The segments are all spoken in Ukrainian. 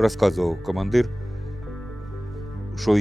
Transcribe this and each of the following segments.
розказував командир, що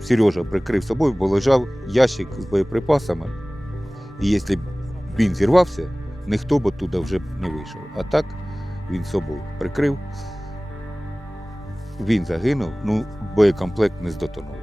Сережа прикрив собою, бо лежав ящик з боєприпасами. І якщо б він зірвався, ніхто б оттуда вже не вийшов. А так він собою прикрив. Він загинув, ну, боєкомплект не здетонував.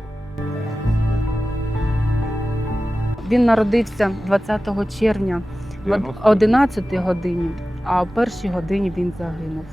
Він народився 20 червня в 11 годині, а в першій годині він загинув.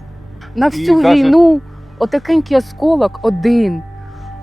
На всю даже- війну отакенький осколок один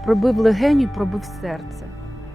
пробив легені, пробив серце.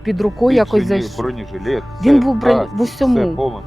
Під рукою якось зайшов. бронежилет. Він був бронь- в усьому.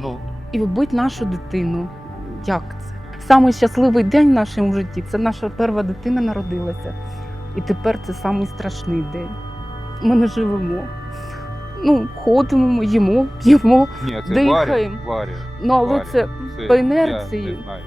Ну, І вбити нашу дитину. Як це? Самий щасливий день в нашому житті це наша перша дитина народилася. І тепер це самий страшний день. Ми не живемо. Ну, ходимо, їмо, п'ємо. Дихаємо. Варя, Варя. Ну, але Варя. це Це по я інерції. не знаю.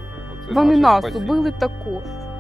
Вони нас убили також.